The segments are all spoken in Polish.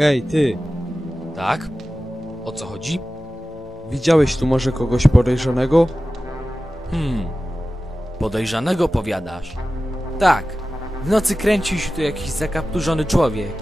Hej, ty! Tak? O co chodzi? Widziałeś tu może kogoś podejrzanego? Hmm. Podejrzanego powiadasz? Tak. W nocy kręcił się tu jakiś zakapturzony człowiek.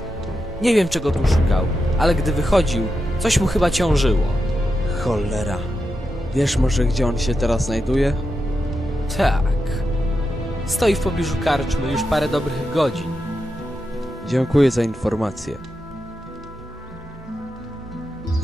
Nie wiem czego tu szukał, ale gdy wychodził, coś mu chyba ciążyło. Cholera. Wiesz może gdzie on się teraz znajduje? Tak. Stoi w pobliżu karczmy już parę dobrych godzin. Dziękuję za informację.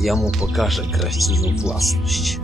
Ja mu pokażę kraść cudzą własność.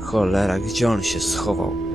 Cholera, gdzie on się schował?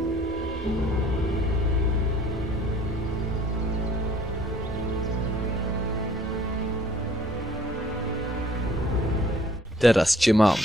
Teraz cię mam.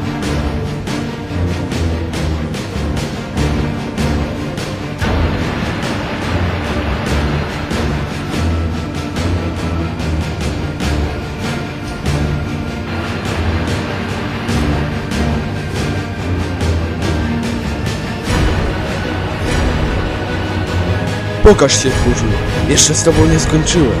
Pokaż się, tchórzu. Jeszcze z tobą nie skończyłem.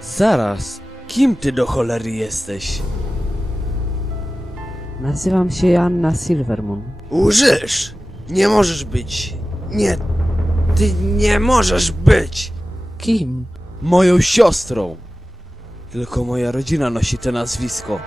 Zaraz, kim ty do cholery jesteś? Nazywam się Joanna Silvermoon. Łżysz! Nie możesz być! Nie! Ty nie możesz być! Kim? Moją siostrą! Tylko moja rodzina nosi to nazwisko.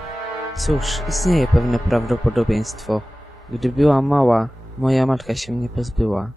Cóż, istnieje pewne prawdopodobieństwo. Gdy była mała, moja matka się mnie pozbyła.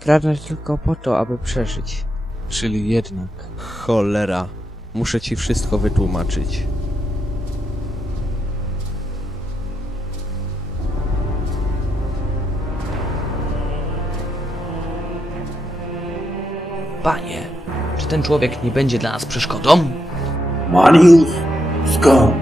Kradnę tylko po to, aby przeżyć. Czyli jednak. Cholera. Muszę ci wszystko wytłumaczyć. Panie, czy ten człowiek nie będzie dla nas przeszkodą? Mariusz, skąd?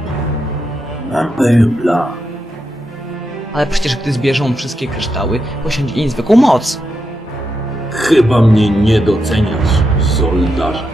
Mam pewien plan. Ale przecież gdy zbierzą wszystkie kryształy, posiądzie niezwykłą moc. Chyba mnie nie doceniasz, soldarze.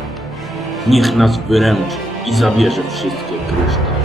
Niech nas wyręczy i zabierze wszystkie kryształy.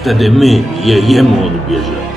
Wtedy my je jemu odbierzemy.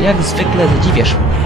Jak zwykle zadziwiasz mnie.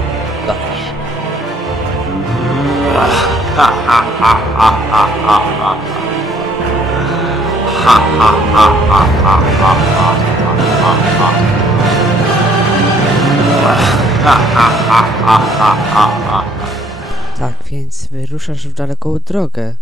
Tak więc wyruszasz w daleką drogę,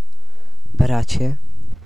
bracie.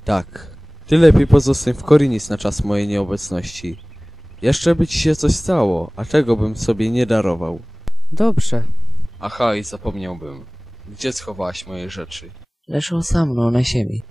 Tak. Ty lepiej pozostań w Korinis na czas mojej nieobecności. Jeszcze by ci się coś stało, a tego bym sobie nie darował. Dobrze. Aha, i zapomniałbym. Gdzie schowałaś moje rzeczy? Leżą za mną na ziemi.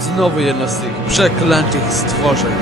Znowu jedna z tych przeklętych stworzeń.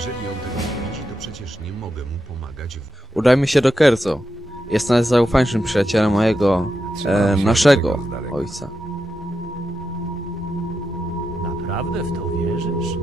Jeżeli on tego nie widzi, to przecież nie mogę mu pomagać w... Udajmy się do Kerzo. Jest najzaufańszym przyjacielem mojego, e, naszego ojca. Naprawdę w to wierzysz?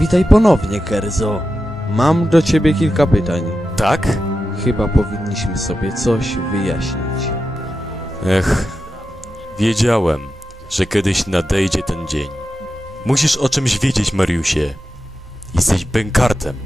Witaj ponownie, Kerzo. Mam do ciebie kilka pytań. Tak? Chyba powinniśmy sobie coś wyjaśnić. Ech, wiedziałem, że kiedyś nadejdzie ten dzień. Musisz o czymś wiedzieć, Mariusie. Jesteś bękartem.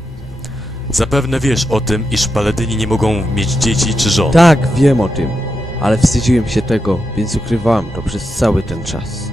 Zapewne wiesz o tym, iż paledyni nie mogą mieć dzieci czy żon. Tak, wiem o tym, ale wstydziłem się tego, więc ukrywałem to przez cały ten czas.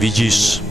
Widzisz,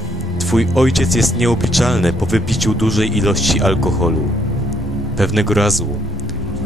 twój ojciec jest nieobliczalny po wypiciu dużej ilości alkoholu. Pewnego razu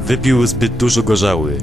wypił zbyt dużo gorzały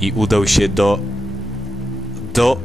i udał się do... do...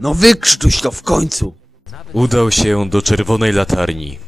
No wykrztuś to w końcu! udał się do czerwonej latarni.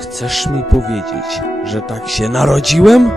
Chcesz mi powiedzieć, że tak się narodziłem?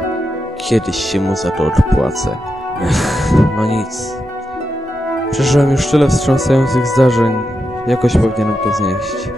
Kiedyś się mu za to odpłacę. Ech, no nic. Przeżyłem już tyle wstrząsających zdarzeń. Jakoś powinienem to znieść.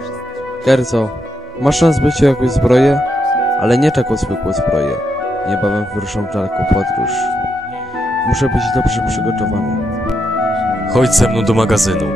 Gerzo, masz na zbyciu jakąś zbroję? Ale nie taką zwykłą zbroję. Niebawem wyruszam w daleką podróż. Muszę być dobrze przygotowany. Chodź ze mną do magazynu.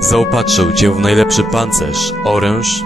Zaopatrzę cię w najlepszy pancerz, oręż,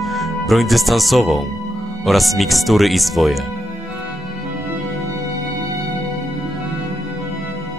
broń dystansową oraz mikstury i zwoje.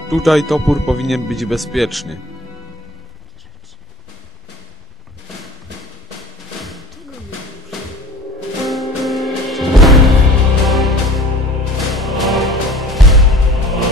Tutaj topór powinien być bezpieczny.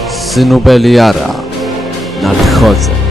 Synu Beliara, nadchodzę.